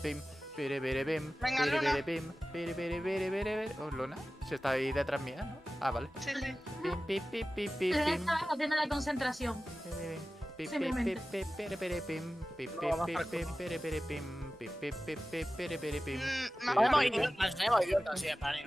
Pim, pere, pere, pim, Venga, pere, Luna. pere, pim, pere, pere, pere, pere, pere. Oh, Luna, si está ahí detrás mía, ¿no? Ah, vale. Sí, sí. Pim, pim, pim, pim, pim, Pero pim. estaba haciendo la concentración. Pim, pim, Simplemente. pim, pim, pere, pere, pim, pim, No, pim, vamos pim, para pim, cómo. pere, pere, pim, pim, pim, pim, pim, pere, pere, pim. Mm, me Vamos, Vamos, acuerdo. idiotas, tenemos idiotas, sí, España.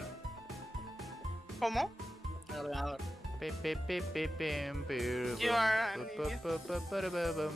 ¿Cómo? El ordenador. Pim, pim, pim, pim, pim, pim, You are an pum, idiot. pa, pa, pa, para, ba,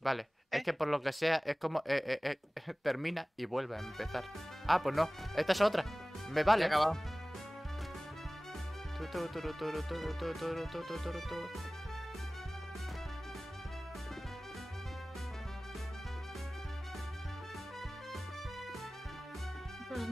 Vale, es que por lo que sea, es como... Termina y vuelve a empezar. Ah, pues no. Esta es otra. Me vale. acabado.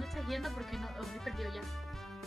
Dónde estás yendo? Porque no, os he perdido ya.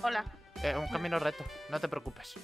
Hola. Es un camino recto, no te preocupes.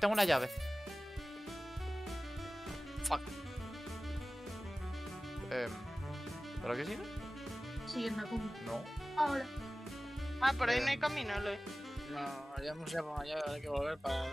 Tengo una llave. Fuck. Em, ¿Para qué sirve? Siguiendo a Kun. No. Hola. Ah, por ahí no hay camino, Luis. No, habíamos ido por allá, hay que volver para...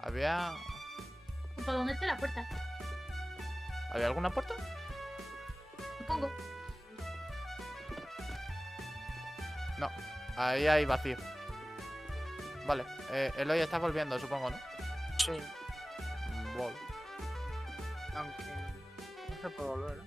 ¿Había. ¿Por dónde está la puerta? ¿Había alguna puerta? Supongo. No. Ahí hay vacío. Vale. Eh, Eloy está volviendo, supongo, ¿no? Sí, vol- aunque... No se puede volver, ¿eh?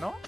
¿No?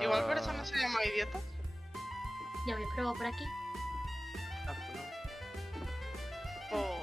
Igual por eso Ah, no se llama idiota. Ya habéis probado por aquí. Ah, pues no. O...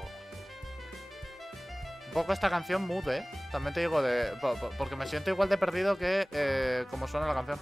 Un poco esta canción mood, ¿eh? También te digo de... po- po- Porque me siento igual de perdido que eh, como suena la canción.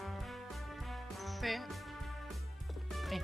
Sí. Eh.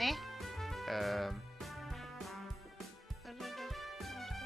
¿Eh? Eh,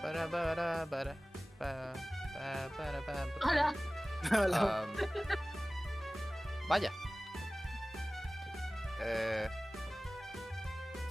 para, para, para, pa, pa, para, pa, pa. Hola. Am, vaya. Eh,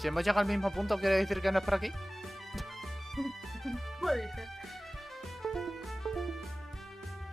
si hemos llegado al mismo punto, ¿quiere decir que no es por aquí? Puede ser.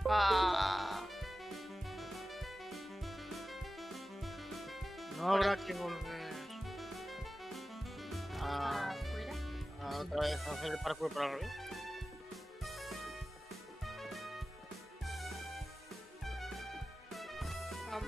Ah, No habrá que volver... A... Afuera. a otra vez a hacer el parkour por arriba.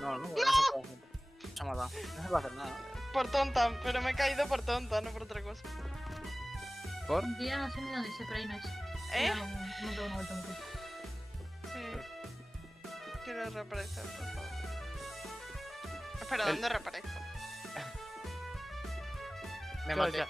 No, no, no se puede hacer. Se ha matado. No se puede hacer nada. Por tonta, pero me he caído por tonta, no por otra cosa. ¿Por? Un día no sé ni dónde dice, pero ahí no es. ¿Eh? No, no tengo una vuelta muy. Sí. Quiero reaparecer, por favor. Espera, El- ¿dónde reaparezco? Me maté. ya.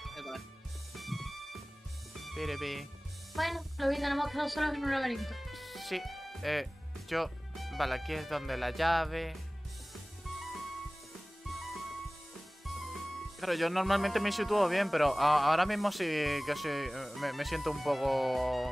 Piripi. Bueno, lo vi, hemos quedado solos en un laberinto. Sí, eh, yo... Vale, aquí es donde la llave... Claro, yo normalmente me sitúo bien, pero a- ahora mismo sí que sí eh, me, me siento un poco...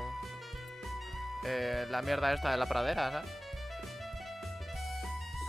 Eh, la mierda esta de la pradera, ¿sabes?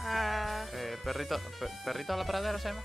Ah, Eh, perrito, pe- perrito de la pradera se llama.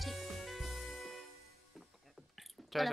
Sí.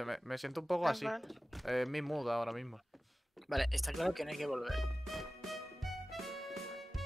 Me, me siento un poco así. Eh, mi mood ahora mismo. Vale, está claro que no hay que volver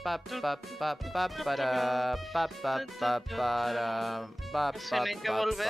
pa pa pa pa para pa pa pa para pa pa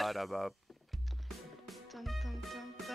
para pa.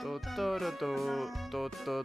Totoro totoro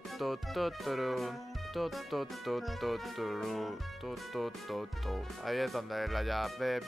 Ahí es donde la llave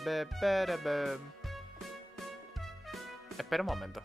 Espera un momento.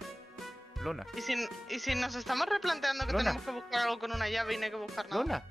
Luna. ¿Y si, y si nos estamos replanteando que tenemos que buscar algo con una llave y no hay que buscar nada. Luna.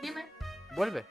Dime. Vuelve.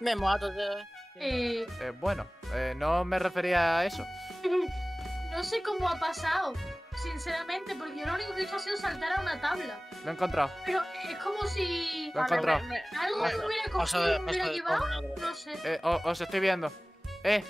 Me mato, tío. eh, Eh, bueno, eh, no me refería a eso. no sé cómo ha pasado, sinceramente, porque yo lo único que he hecho ha sido saltar a una tabla. Lo he encontrado. Pero es como si Lo he encontrado. algo me hubiera cogido me hubiera llevado. No sé. Eh, o- os estoy viendo. Eh,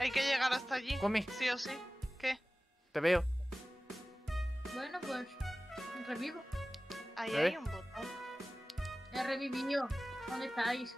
Hay que llegar hasta allí. Kumi, Sí o sí. ¿Qué? te veo. Bueno, pues revivo. Ahí ¿Eh? hay un botón. He revivido. ¿Dónde estáis?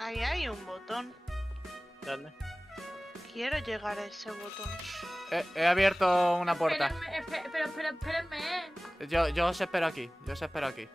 Ahí hay un botón. ¿Dónde? quiero llegar a ese botón. He, he abierto una puerta. Espérenme, pero, pero, espérenme. Yo, yo os espero aquí. Yo os espero aquí.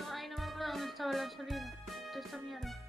No, ay, no me acuerdo dónde estaba la salida. De esta mierda.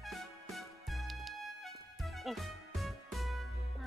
Uf. Ah.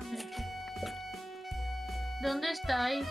¿Dónde estáis?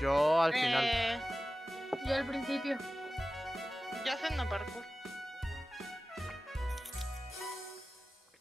Yo al final. Eh, Yo al principio. Yo haciendo parkour.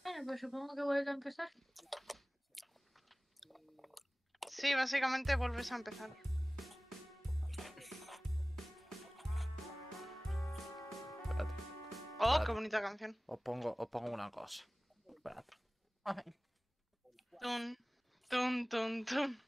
Bueno, pues supongo que vuelvo a empezar. Sí, básicamente vuelves a empezar. Espérate. Oh, qué bonita canción. Os pongo, os pongo una cosa. Espérate. Tun, tun, tun, tun.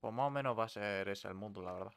Pues más o menos va a ser ese el mundo, la verdad.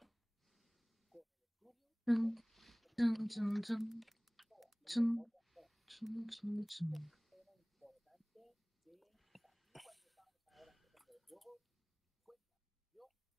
Tum,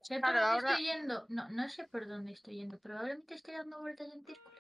Sé por dónde ahora- estoy yendo. No, no sé por dónde estoy yendo. Probablemente estoy dando vueltas en círculo.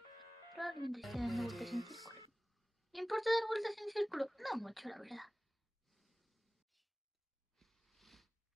Probablemente estoy dando vueltas en círculo. ¿Me importa dar vueltas en círculo? No mucho, la verdad.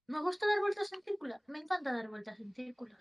Me gusta dar vueltas en círculo. Me encanta dar vueltas en círculos.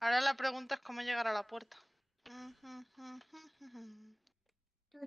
Ahora la pregunta es cómo llegar a la puerta.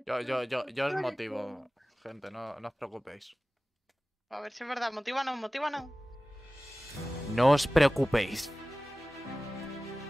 Yo, yo, yo, yo os motivo, gente, no, no os preocupéis. A ver si es verdad. Motívanos, motívanos. No os preocupéis.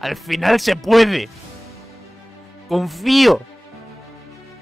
Al final se puede. Confío.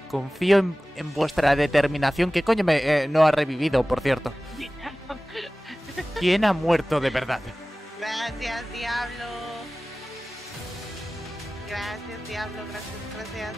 Confío en, en vuestra determinación. ¿Qué coño me eh, no ha revivido, por cierto? ¿Quién ha muerto de verdad? Gracias, diablo. Gracias, diablo. Gracias, gracias.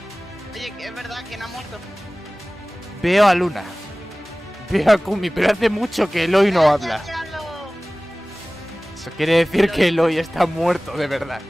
Oye, que es verdad, ¿quién ha muerto? Veo a Luna. Veo a Kumi, pero hace mucho que Eloy no habla. Eso quiere decir que Eloy está muerto de verdad.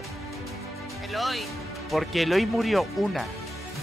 Eloy. Porque Eloy murió una,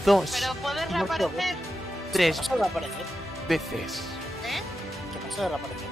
dos, Pero puedes Muerto, reaparecer. ¿Qué tres pasa de reaparecer? veces. ¿Eh? ¿Qué pasa de reaparecer?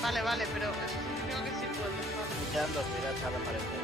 Vale, vale, pero eso significa que sí puedes. Quedan dos vidas a reaparecer.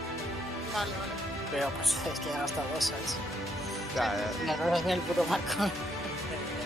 Vale, vale. Pero pues es que ya hasta dos, ¿sabes? Ya, ya. Las dos en el puto marco.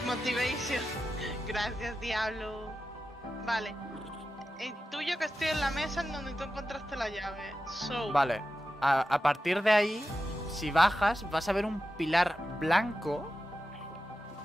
Motivation. Gracias, diablo. Vale. Intuyo que estoy en la mesa en donde tú encontraste la llave. So. Vale, a, a partir de ahí, si bajas, vas a ver un pilar blanco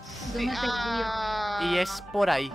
sí, me ah, y es por ahí.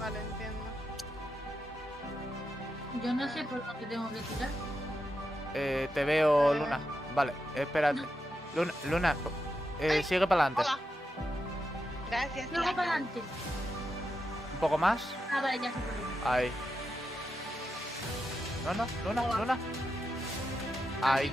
Vale, entiendo. Yo no sé por dónde tengo que tirar. Eh, te veo, Eh. Luna. Vale, espérate. Luna, Luna eh, sigue para adelante. Gracias, diablo. para adelante. Un poco más. Ah, vale, ya por dónde. Ahí. No, no, Luna, Luna. Pero ahí.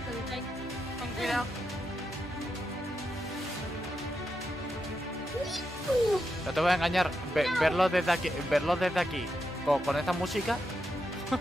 Con cuidado. No te voy a engañar. Ve- verlo desde aquí, verlo desde aquí con, con esta música.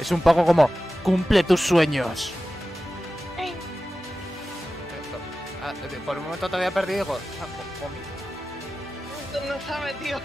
es un poco como cumple tus sueños. Ah, eh, por un momento te había perdido. digo, ah, no sabes, tío.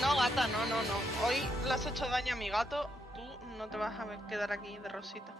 No, gata, no, no, no. Hoy le has hecho daño a mi gato. Tú no te vas a ver- quedar aquí de rosita.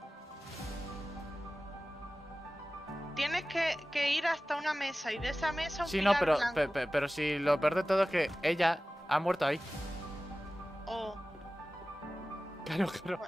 Tienes que, que ir hasta una mesa y de esa mesa un Sí, no, pero, blanco. pe- pe- pero si lo peor de todo es que ella ha muerto ahí. Claro, claro.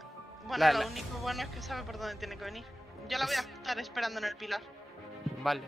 bueno, La- lo la- único bueno es que sabe por dónde tiene que venir. Yo la voy a estar esperando en el pilar. Vale.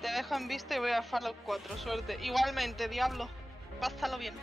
Te dejo en vista y voy a Fallout 4, suerte. Igualmente, diablo. Pásalo bien.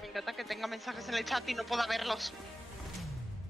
Me encanta que tenga mensajes en el chat y no pueda verlos.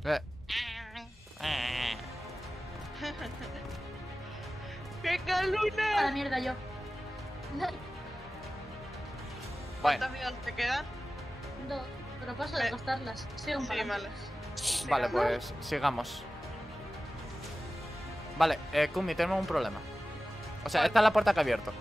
Eh, ¡Venga, A la Luna! mierda yo. ¿Cuántas vidas te quedan? Dos, pero paso de Eh, gastarlas. Sigo Sí, para vale. vale, Sigamos. pues sigamos. Vale, eh, Kumi, tenemos un problema. O sea, ¿Cuál? esta es la puerta que he abierto.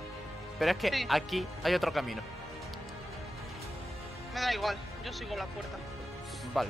Pero es que Sí. aquí hay otro camino. Me da igual, yo sigo la puerta. Vale.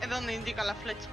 Es donde indica la flecha.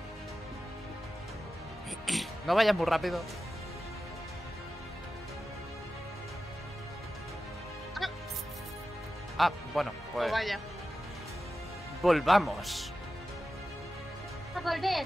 No vayas muy rápido. Ah, bueno, O pues vaya. Volvamos. A volver.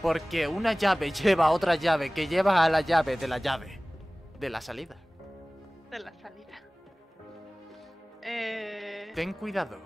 Porque una llave lleva a otra llave que lleva a la llave de la llave. De la salida. De la salida. Eh, Ten cuidado.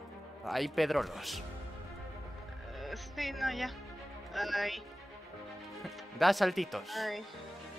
Hay pedrolos. eh, sí, no, ya. Ay, Da saltitos. ay,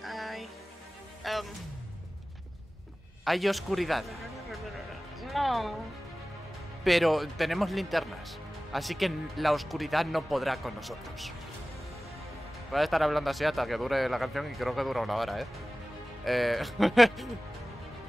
ay. Em, Hay oscuridad. no. Pero tenemos linternas. Así que la oscuridad no podrá con nosotros. Voy a estar hablando así hasta que dure la canción y creo que dura una hora, ¿eh? eh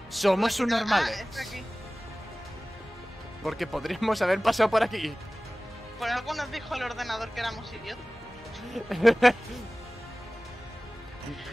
Somos Ah, subnormales. aquí. Porque podríamos haber pasado por aquí. Por algo nos dijo el ordenador que éramos idiotas.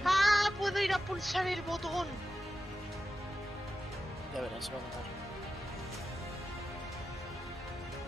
¡Ah! Puedo ir a pulsar el botón. Ya verás, se va a notar.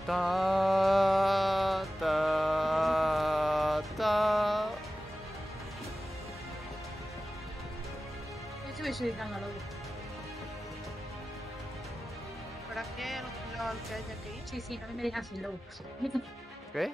Ta, ta, ta. Yo estuviese gritando al lobo. ¿Para qué al que haya que ir? Sí, sí, no me dejas sin lobo. ¿Qué?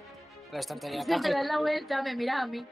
La estantería Si te das la vuelta, me miras a mí.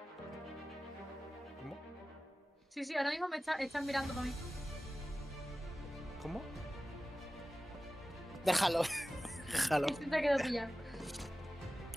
¿Cómo? Sí, sí, ahora mismo me está- están mirando para mí. ¿Cómo? Déjalo. Déjalo. Este se ha quedado pillado.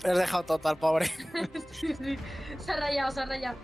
Lo has dejado total, pobre. sí, sí. Se ha rayado, se ha rayado.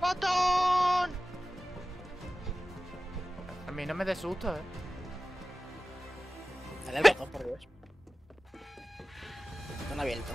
¡Botón! A mí no me des susto, ¿eh? Dale el botón, por Dios. Botón abierto.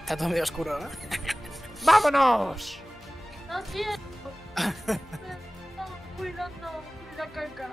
Está todo medio oscuro, ¿no? ¡Vámonos! ¡No quiero! No, cuidando, cuida caca.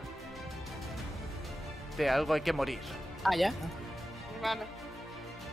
De algo hay que morir. Ah, ya. Vale.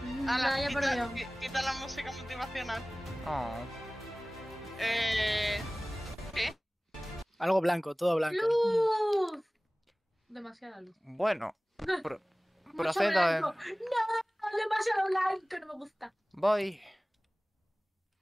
Mm, Ala, quita, quita la música motivacional. Oh. Eh. Algo blanco, todo blanco. ¡Luz! Demasiada luz. Bueno, pro- Mucho procedo blanco. en... ¡No! Demasiado blanco, no me gusta. Voy.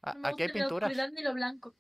A- No me aquí hay gusta pinturas. ni lo blanco.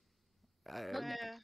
Eh, eh,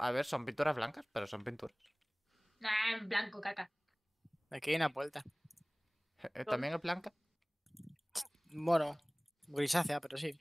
a ver, son pinturas blancas, pero son pinturas. Nah, en blanco, caca. Aquí hay una puerta. Eh, ¿También es blanca? Bueno, grisácea, pero sí.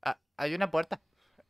Ah, hay una puerta.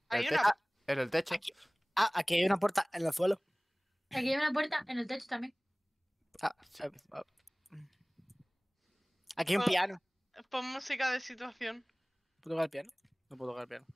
Hay El una- techo- En el techo. Aquí. Ah, aquí hay una puerta en el suelo. Aquí hay una puerta en el techo también. Ah, Sí. eh, ah. Aquí hay un piano. Pon música de situación. ¿Puedo tocar el piano? No puedo tocar el piano.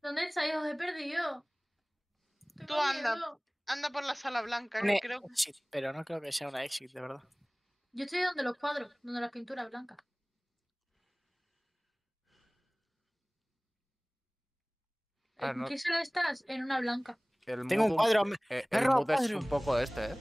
¿Dónde estáis? Os he perdido. Tú anda. miedo. Anda por la sala blanca, que creo que. exit, pero no creo que sea una exit, de verdad. Yo estoy donde los cuadros, donde las pinturas blancas. Ah, ¿En no. qué sala estás? En una blanca. El Tengo un cuadro. me- eh, me el mood es cuadro. un poco este, ¿eh?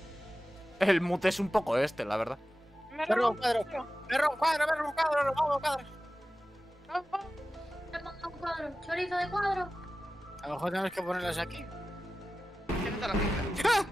El mood es un poco este, la verdad. Me Me robado un robo- cuadro. Me he robado un cuadro, me he robado un cuadro, me he robado un cuadro. Te mando un cuadro. Chorizo de cuadro. A lo mejor tenemos que ponerlos aquí. Pinta.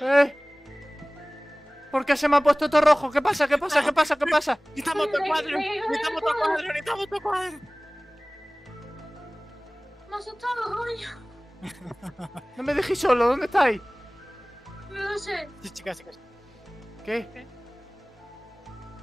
¿Eh? ¿Por qué se me ha puesto todo rojo? ¿Qué pasa? ¿Qué pasa? ¿Qué pasa? ¿Qué pasa? Necesitamos Ay, cuadro. Necesitamos otro cuadro. Necesitamos otro cuadro. Me ha asustado, coño. No me dejéis solo, ¿dónde estáis? No lo sé. Sí, chicas, chicas. ¿Qué?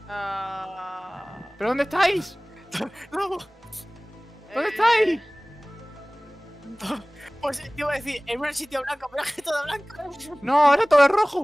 Ah, ¿Pero dónde estáis? No, ¿Dónde eh, estáis? Pues te iba a decir, en un sitio blanco, pero es que todo blanco. No, ahora todo rojo.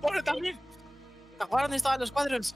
Bueno, también. ¿Te acuerdas dónde estaban los cuadros?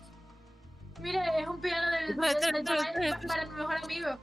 Mire, es un piano del, del- del espera, para mi mejor amigo.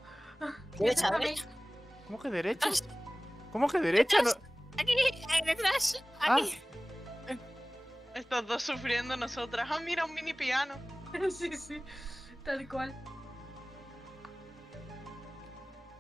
Derecha. ¿Cómo que derecha? Detrás, ¿Cómo que derecha? No- Aquí, detrás, Ah, aquí. Estos dos sufriendo nosotras. Ah, mira, un mini piano. sí, sí. Tal cual.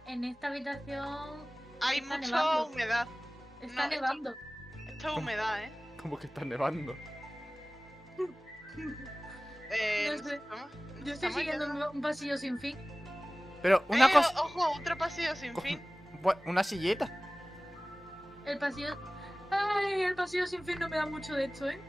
En esta habitación Hay Está mucha nevando. humedad. está No, nevando. Esto es humedad, ¿eh? ¿Cómo que está nevando? eh No nos sé. estamos- nos Yo estoy estamos siguiendo un, un pasillo sin fin. Pero una Eh, cosa... Ojo, otro pasillo sin Co- fin. Una silleta. El pasillo. Ay, el pasillo sin fin no me da mucho de esto, ¿eh?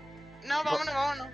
No, vámonos, vámonos.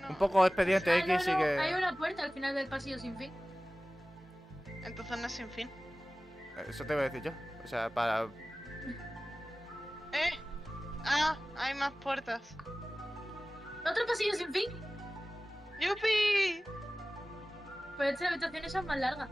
no. Un poco expediente Ah, no, X y no, Hay que... una puerta al final del pasillo sin fin. Entonces no es sin fin. Eso te voy a decir yo. O sea, para... Eh. Ah, hay más puertas. Otro pasillo sin fin. ¡Yupi! Pero estas habitaciones son más largas.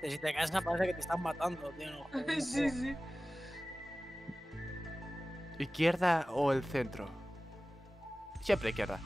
Si te cansas parece que te están matando, tío. no sí, sí. ¿Izquierda o el centro? Siempre izquierda.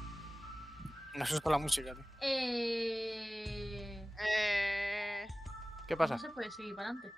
Me asusta la música, tío. Eh... Eh... ¿Qué pasa? No se puede seguir para adelante.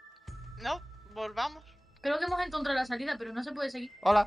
No, volvamos. Creo que hemos encontrado la salida, pero no se puede seguir. Hola.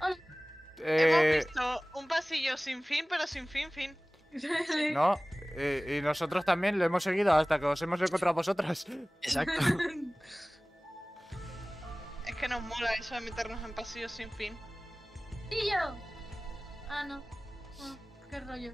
Hola. Eh, Hemos visto un pasillo sin fin, pero sin fin, fin. no, eh, y nosotros también lo hemos seguido hasta que os hemos encontrado a vosotras. Exacto. Es que nos mola eso de meternos en pasillos sin fin. ¡Sí, yo! Ah, no. Ah, qué rollo.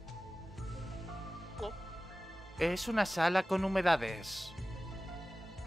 Es una sala con humedades.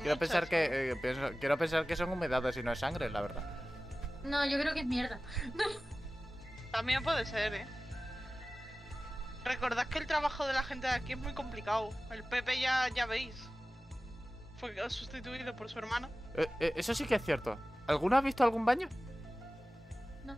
Quiero pensar que eh, pienso- quiero pensar que son humedades y no es sangre, la verdad. No, yo creo que es mierda. También puede ser, ¿eh? Recordad que el trabajo de la gente de aquí es muy complicado. El Pepe ya, ya veis. Fue sustituido por su hermano. Eh, eh, eso sí que es cierto. ¿Alguno ha visto algún baño? No.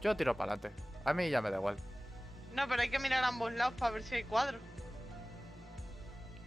Yo tiro para adelante. A mí ya me da igual. No, pero hay que mirar a ambos lados para ver si hay cuadros.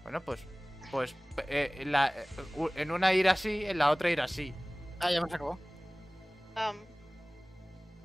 Bueno, pues. Pues. eh, la- eh, en una ir así, en la otra ir así. Ah, ya me acabó.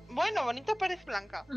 Bueno, bonita pared blanca.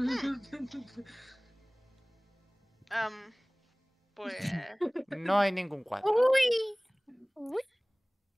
Pues... No hay ningún cuadro.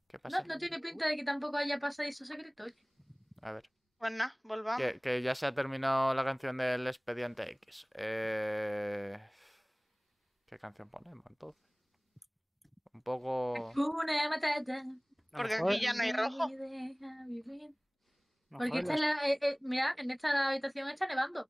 ¿Qué pasa? no, no tiene pinta de que tampoco haya pasadizo secreto. A ver. Pues nada, volvamos. Que, que ya se ha terminado la canción del expediente X. Eh... ¿Qué canción ponemos entonces? Un poco. Una matata. No Porque aquí ya no hay rojo. Porque esta es la, eh, eh, mira, en esta habitación está nevando.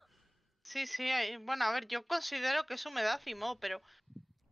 Sí, sí, hay- bueno, a ver, yo considero que es humedad y mo, pero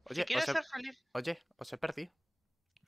Oye, si quieres os he... ser feliz, Oye, os he perdido.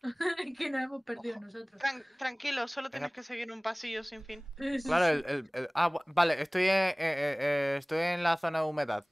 que nos hemos perdido nosotros. tran- tranquilo, solo Era- tienes que seguir un pasillo sin fin. Claro, el, el- el- Ah, vale, estoy en, eh, eh, eh, estoy en la zona de humedad.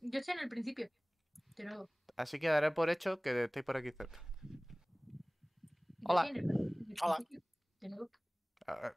Yo estoy en el principio. De nuevo. Así que daré por hecho que estáis por aquí cerca. Hola. Hola.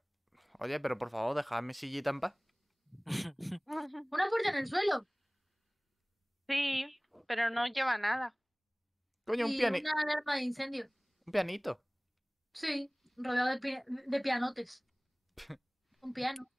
Oye, pero por favor, dejad mi sillita en paz. Una puerta en el suelo. Sí, pero no lleva nada. Coño, un, y piani- una alarma de incendio. un pianito. Sí, rodeado de, pi- de pianotes. Un piano.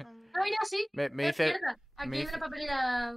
Ah, mira, sí. Me, me dice. Aquí me hay dice- una papelera.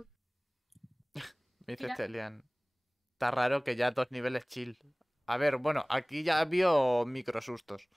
me dice mira. Celian. Está raro que ya dos niveles chill. A ver, bueno, aquí ya vio micro sustos.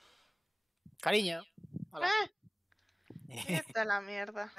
Cariño. Hola. ¡Eh! Esta la mierda.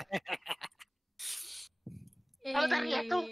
Eh, No te rías tú.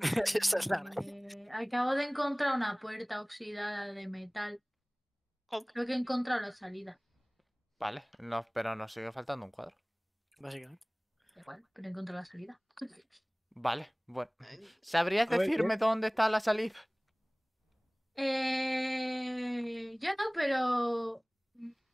Esa es la eh, acabo de encontrar una puerta oxidada de metal. Creo que he encontrado la salida. Vale, no, pero nos sigue faltando un cuadro. Básicamente. Igual, pero he encontrado la salida. Vale, bueno. ¿Sabrías decirme dónde está la salida? Eh, yo no, pero.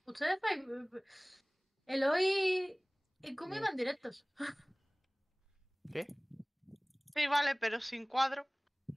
Ustedes. vais- Eloy y Kumi van directos. ¿Qué? Sí, vale, pero sin cuadro.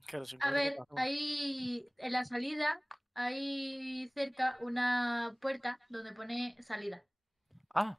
Claro, sin A poder, ¿qué ver, hay en la salida, hay cerca una puerta donde pone salida. Ah,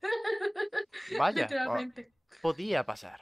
vaya. Literalmente. podía pasar.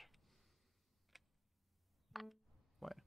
Bueno.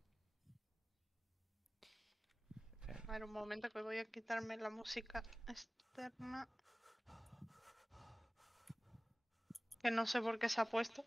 A ver, un momento que voy a quitarme la música externa. Que no sé por qué se ha puesto.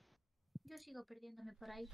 Yo sigo perdiéndome por ahí.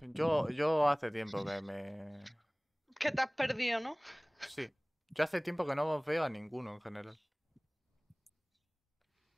Yo, yo hace tiempo que me... Que te has perdido, ¿no? Sí. Yo hace tiempo que no veo a ninguno en general.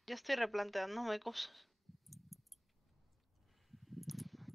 Ya estoy replanteándome cosas.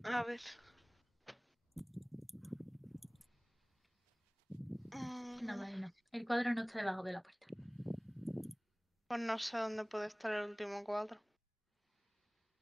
A ver. No, Mm, vale, no. El cuadro no está debajo de la puerta. Pues no sé dónde puede estar el último cuadro.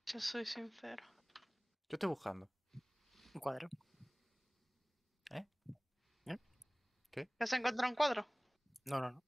Yo soy sincero. Yo estoy buscando. Un cuadro. ¿Que has encontrado un cuadro? No, no, no.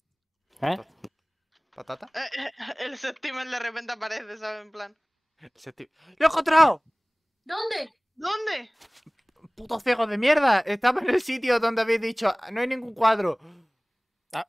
¿Patata? Eh, eh, el séptimo de repente aparece, ¿sabes? En plan. ¡Lo he encontrado! ¿Dónde? ¿Dónde? ¡Puto ciego de mierda! Estaba en el sitio donde habéis dicho, no hay ningún cuadro. Ah.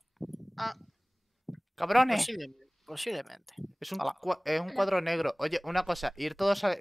Ah. ¡Cabrones! Posiblemente, Posiblemente. Es un, es cuadro negro. Oye, una cosa, ir todos a...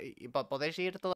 ¿Podéis ir todos